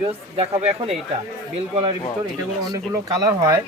Just দেখাবো এখন এইটা বেল গলার ভিতর এটা অনেকগুলো কালার হয়।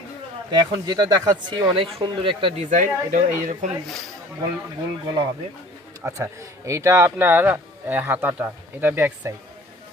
তো এখন যেটা দেখাচ্ছি অনেক সুন্দর একটা ডিজাইন এটা এইরকম গোল গোল গলা হবে। আচ্ছা এইটা আপনার হাতাটা এটা ব্যাক সাইড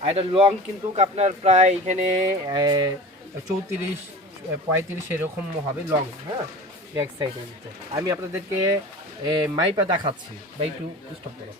আর এটা লং কিন্তু আপনার প্রায় এখানে চৌত্রিশ পঁয়ত্রিশ এরকম হবে লং হ্যাঁ? ব্যাক সাইডের ভিতরে। আমি আপনাদেরকে মাইপা দেখাচ্ছি। বা একটু স্টপ করো।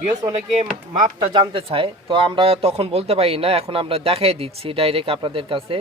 বিয়স অনেকে মাপটা জানতে চায়, তো আমরা তখন বলতে পারি না, এখন আমরা দেখাই দিচ্ছি ডাইরেক্ট আপনাদের কাছে।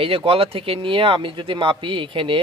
এই যে গলা থেকে নিয়ে আমি যদি মাপি এখানে,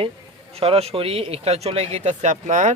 সরাসরি এটা চলে গেতেছে আপনার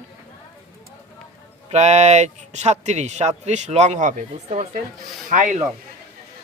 প্রায় সাতত্রিশ সাতত্রিশ লং হবে, বুঝতে পারছেন? হাই লং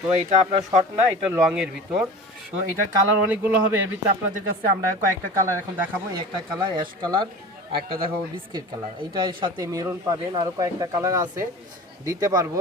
তো এটা আপনার শর্ট না, এটা লং এর ভিতর। তো এটা কালার অনেকগুলো হবে, এর ভিতরে আপনাদের কাছে আমরা কয়েকটা কালার এখন দেখাবো, একটা কালার অ্যাশ কালার একটা দেখাবো বিস্কিট কালার। এইটার সাথে মেরুন পাবেন আরও কয়েকটা কালার আছে দিতে পারব।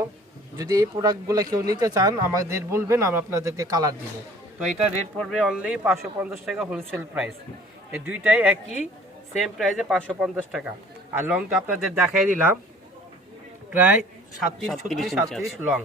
যদি এই প্রোডাক্টগুলো কেউ নিতে চান আমাদের বলবেন আমরা আপনাদেরকে কালার দিব। তো এটা রেট পড়বে অনলি পাঁচশো পঞ্চাশ টাকা হোলসেল প্রাইস এই দুইটাই একই সেম প্রাইসে পাঁচশো পঞ্চাশ টাকা। আর লংটা আপনাদের দেখাই দিলাম। প্রায় সাতত্রিশ ছত্রিশ সাতত্রিশ লং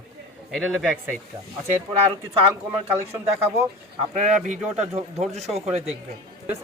এটা হলো ব্যাক সাইডটা আচ্ছা এরপর আরও কিছু আনকমন কালেকশন দেখাবো। আপনারা ভিডিওটা ধৈর্য সহ করে দেখবেন।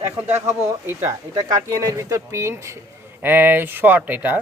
এখন দেখাবো এটা এটা কাটিয়ানের ভিতর প্রিন্ট শর্ট এটা।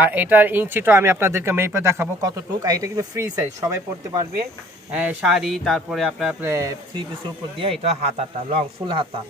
আর এটার ইঞ্চিটা আমি আপনাদেরকে মেপে দেখাবো কতটুক। আর এটা কিন্তু ফ্রি সাইজ সবাই পড়তে পারবে। শাড়ি, তারপরে আপনার থ্রি পিসের উপর দিয়ে এটা হাতাটা লং ফুল হাতা।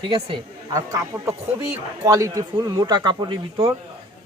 ঠিক আছে? আর কাপড়টা খুবই কোয়ালিটি ফুল মোটা কাপড়ের ভিতর।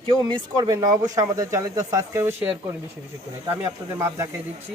কেউ মিস করবেন না, অবশ্যই আমাদের চ্যানেলটা সাবস্ক্রাইব শেয়ার করবেন বেশি বেশি করে। এটা আমি আপনাদের মাপ দেখিয়ে দিচ্ছি।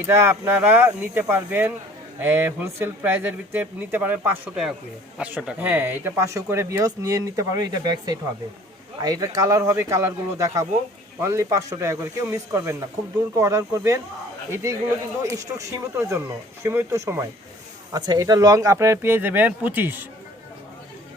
এটা আপনারা নিতে পারবেন হোলসেল প্রাইজের ভিতরে নিতে পারবেন পাঁচশো টাকা করে। পাঁচশো টাকা হ্যাঁ এটা পাঁচশো করে বিয়স নিয়ে নিতে পারবেন এটা ব্যাক সাইড হবে। আর এটা কালার হবে কালারগুলো দেখাবো। অনলি পাঁচশো টাকা করে কেউ মিস করবেন না। খুব দূর করে অর্ডার করবেন। এটিগুলো কিন্তু স্টক সীমিতর জন্য সীমিত সময়। আচ্ছা এটা লং আপনারা পেয়ে যাবেন পঁচিশ।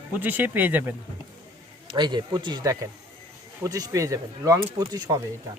পঁচিশে পেয়ে যাবেন। এই যে পঁচিশ দেখেন। পঁচিশ পেয়ে যাবেন। লং পঁচিশ হবে এটা।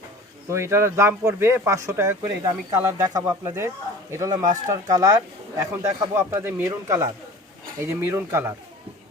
তো এটার দাম পড়বে পাঁচশো টাকা করে। এটা আমি কালার দেখাবো আপনাদের। এটা হলো মাস্টার কালার এখন দেখাবো আপনাদের মেরুন কালার এই যে মেরুন কালার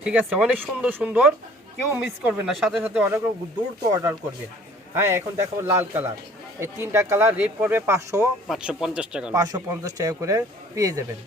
ঠিক আছে? অনেক সুন্দর সুন্দর। কেউ মিস করবেন না। সাথে সাথে অর্ডার করবে দূর তো অর্ডার করবেন হ্যাঁ এখন দেখাবো লাল কালার এই তিনটা কালার রেট পড়বে পাঁচশো। পাঁচশো পঞ্চাশ টাকা। পাঁচশো পঞ্চাশ টাকা করে পেয়ে যাবেন।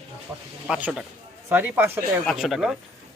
পাঁচশো টাকা। সরি পাঁচশো টাকা 500 টাকা।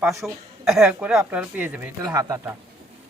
পাঁচশো করে আপনারা পেয়ে যাবেন। এটা হলো হাতাটা।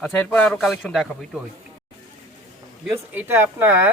আচ্ছা এরপর আরও কালেকশন দেখাবো। একটু ওই বিকজ এটা আপনার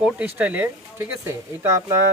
কোট স্টাইলে ঠিক আছে? এটা আপনার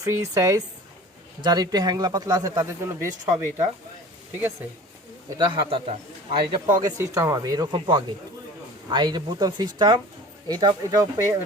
ফ্রি সাইজ যার একটু হ্যাংলা পাতলা আছে তাদের জন্য বেস্ট হবে এটা ঠিক আছে? এটা হাতাটা। আর এটা পগে সিস্টেম হবে এরকম পগে আর এটা বোতাম সিস্টেম এটা এটা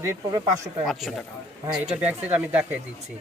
রেট পড়বে পাঁচশো টাকা 500 টাকা। হ্যাঁ এটা ব্যাক সাইড আমি দেখিয়ে দিচ্ছি।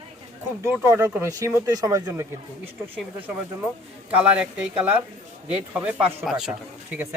খুব দ্রুত অর্ডার করবেন সীমিত সময়ের জন্য কিন্তু। স্টক সীমিত সময়ের জন্য কালার একটাই কালার রেট হবে পাঁচশো 500 টাকা। ঠিক আছে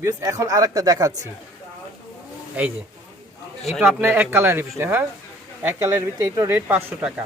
বিকজ এখন আরেকটা দেখাচ্ছি। এই যে এটা আপনার এক কালারের ভিতরে হ্যাঁ? এক কালারের ভিতরে এটা রেট পাঁচশো টাকা।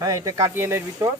হ্যাঁ এটা কাটিয়ানের ভিতর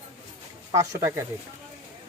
পাঁচশো টাকা রেট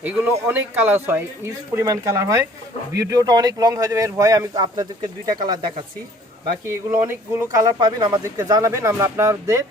এগুলো অনেক কালার হয় ইউজ পরিমাণ কালার হয়। ভিডিওটা অনেক লং হয়ে যাবে এর ভয়ে আমি আপনাদেরকে দুইটা কালার দেখাচ্ছি। বাকি এগুলো অনেকগুলো কালার পাবেন আমাদেরকে জানাবেন আমরা আপনাদের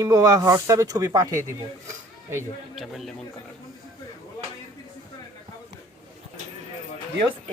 ইমো বা হোয়াটসঅ্যাপে ছবি পাঠিয়ে দিব। এই যে। লেমন কালার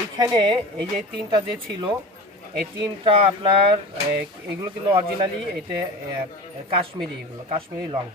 এইখানে এই যে তিনটা যে ছিল এই তিনটা আপনার এগুলো কিন্তু অরিজিনালি এটা কাশ্মীরি এগুলো কাশ্মীরি লং।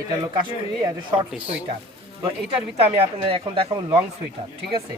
এটা হলো কাশ্মীরি আর শর্ট সোয়েটার তো এটার ভিতরে আমি আপনাদের এখন দেখাবো লং সোয়েটার ঠিক আছে?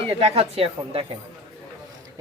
এই যে দেখাচ্ছি এখন দেখেন।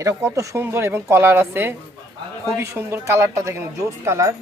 এটা কত সুন্দর এবং কলার আছে। খুবই সুন্দর কালারটা দেখেন জোস কালার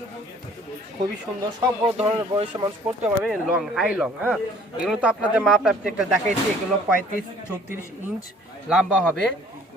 খুবই সুন্দর সব ধরনের বয়সের মানুষ করতে পারবে লং হাই লং হ্যাঁ? এগুলো তো আপনাদের মাপ আপনি একটা দেখাইছি এগুলো পঁয়ত্রিশ চৌত্রিশ ইঞ্চ লম্বা হবে।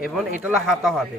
এবং এটা হলো হাতা হবে।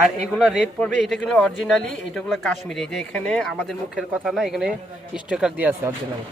আর এগুলো রেট পড়বে এটাগুলো অরিজিনালি এটাগুলো কাশ্মীরি। এই যে এখানে আমাদের মুখের কথা না এখানে স্টিকার দিয়ে আছে অরিজিনাল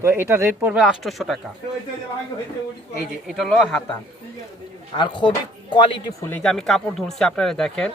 তো এটা রেট পড়বে আটশোশো টাকা। এই যে এটা হলো হাতা। আর খুবই কোয়ালিটি ফুল এই যে আমি কাপড় ধরছি আপনারা দেখেন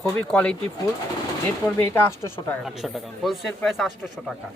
খুবই কোয়ালিটি ফুল রেট পড়বে এটা আটশোশো টাকা। 800 টাকা। হোলসেল প্রাইস আটশোশো টাকা।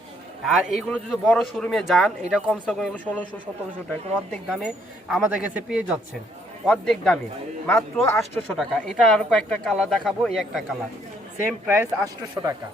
আর এইগুলো যদি বড় শোরুমে যান এটা কমসে কম ষোলোশো সতেরোশো টাকা। অর্ধেক দামে আমাদের কাছে পেয়ে যাচ্ছেন। অর্ধেক দামে। মাত্র আটশোশো টাকা। এটা আরও কয়েকটা কালার দেখাবো এই একটা কালার সেম প্রাইস আটশোশো টাকা।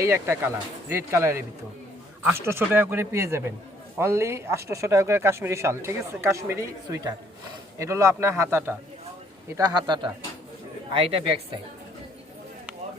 এই একটা কালার রেড কালারের ভিতর। আটশোশো টাকা করে পেয়ে যাবেন। অনলি আটশোশো টাকা করে কাশ্মীরি শাল ঠিক আছে? কাশ্মীরি সুইটার এটা হলো আপনার হাতাটা। এটা হাতাটা। আর এটা ব্যাক সাইড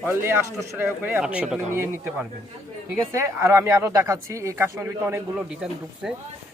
অনলি আটশোশো টাকা করে আপনি এগুলো টাকা। নিয়ে নিতে পারবেন। ঠিক আছে? আর আমি আরও দেখাচ্ছি এই কাশ্মীর ভিতরে অনেকগুলো ডিজাইন ঢুকছে।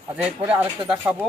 আর এরপরে আরেকটা দেখাবো।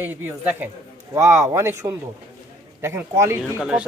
এই বিয়স দেখেন। ওয়াও অনেক সুন্দর। দেখেন কোয়ালিটি কত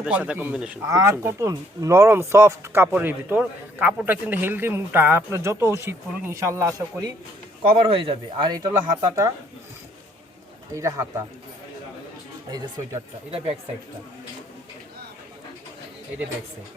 আর কত নরম সফট কাপড়ের ভিতর। কাপড়টা কিন্তু হেলদি মোটা। আপনার যত শীত পড়ুক ইনশাল্লাহ আশা করি কভার হয়ে যাবে। আর এটা হলো হাতাটা। এইটা হাতা। এই যে সোয়েটারটা। এটা ব্যাক সাইডটা এইটা ব্যাক সাইড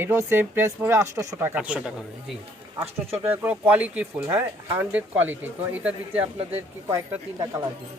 এটাও সেম প্রাইস পড়বে আটশোশো টাকা 800 টাকা। করে। জি। আটশোশো টাকা করে কোয়ালিটি ফুল হ্যাঁ? হান্ড্রেড কোয়ালিটি তো এটার ভিতরে আপনাদের কি কয়েকটা তিনটা কালার দিবে?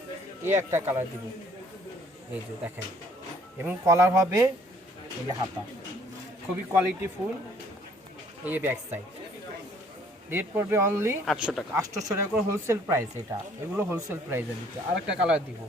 এই একটা কালার দিবে। এই যে দেখেন। এবং কলার হবে এই যে হাতা। খুবই কোয়ালিটি ফুল। এই যে ব্যাক সাইড রেট পড়বে অনলি আটশো টাকা। আটশোশো টাকা করে হোলসেল প্রাইস এটা। এগুলো হোলসেল প্রাইসে দিতে আরেকটা কালার দিব।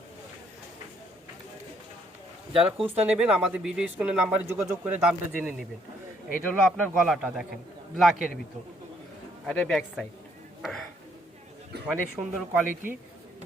যারা খুচরা নেবেন আমাদের ভিডিও স্ক্রিনের নাম্বারে যোগাযোগ করে দামটা জেনে নেবেন। এটা হলো আপনার গলাটা দেখেন। ব্ল্যাকের ভিতর। আর এটা ব্যাক সাইড অনেক সুন্দর কোয়ালিটি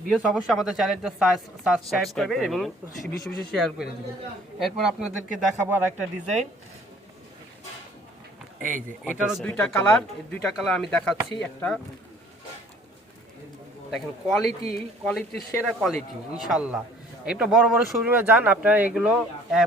বিএস অবশ্যই আমাদের চ্যানেলটা সাবস্ক্রাইব Subscribe করবেন করে এবং বেশি বেশি শেয়ার করে দেবেন। এরপর আপনাদেরকে দেখাবো আর একটা ডিজাইন এই যে এটারও দুইটা কালার এই দুইটা কালার আমি দেখাচ্ছি। একটা দেখেন কোয়ালিটি কোয়ালিটি সেরা কোয়ালিটি ইনশাল্লাহ। একটা বড় বড় শোরুমে যান আপনারা এগুলো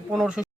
পনেরোশো